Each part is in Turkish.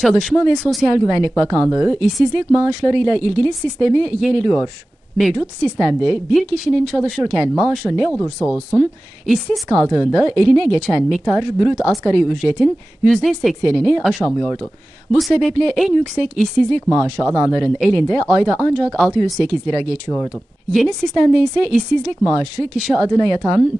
Çalışma ve Sosyal Güvenlik Bakanlığı işsizlik maaşlarıyla ilgili sistemi yeniliyor. Mevcut sistemde bir kişinin çalışırken maaşı ne olursa olsun, işsiz kaldığında eline geçen miktar brüt asgari ücretin %80'ini aşamıyordu. Bu sebeple en yüksek işsizlik maaşı alanların elinde ayda ancak 608 lira geçiyordu. Yeni sistemde ise işsizlik maaşı kişi adına yatan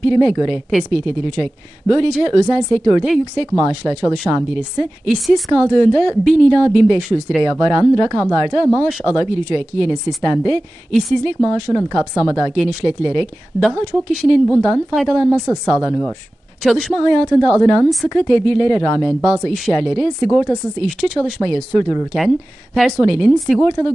prime göre tespit edilecek. Böylece özel sektörde yüksek maaşla çalışan birisi işsiz kaldığında 1000 ila 1500 liraya varan rakamlarda maaş alabilecek yeni sistemde işsizlik maaşının kapsamı da genişletilerek daha çok kişinin bundan faydalanması sağlanıyor. Çalışma hayatında alınan sıkı tedbirlere rağmen bazı işyerleri sigortasız işçi çalışmayı sürdürürken, personelin sigortalı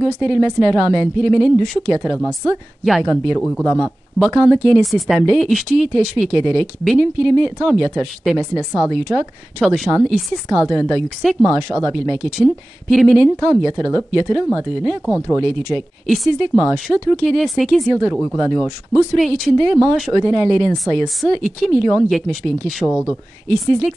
gösterilmesine rağmen priminin düşük yatırılması yaygın bir uygulama. Bakanlık yeni sistemle işçiyi teşvik ederek benim primi tam yatır demesini sağlayacak, çalışan işsiz kaldığında yüksek maaş alabilmek için priminin tam yatırılıp yatırılmadığını kontrol edecek. İşsizlik maaşı Türkiye'de 8 yıldır uygulanıyor. Bu süre içinde maaş ödenenlerin sayısı 2 milyon 70 bin kişi oldu. İşsizlik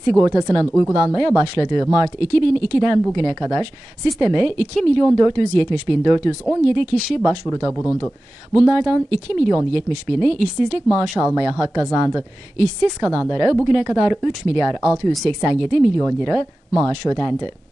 sigortasının uygulanmaya başladığı Mart 2002'den bugüne kadar sisteme 2 milyon 470 bin 417 kişi başvuruda bulundu. Bunlardan 2 milyon 70 bini işsizlik maaşı almaya hak kazandı. İşsiz kalanlara bugüne kadar 3 milyar 687 milyon lira maaş ödendi.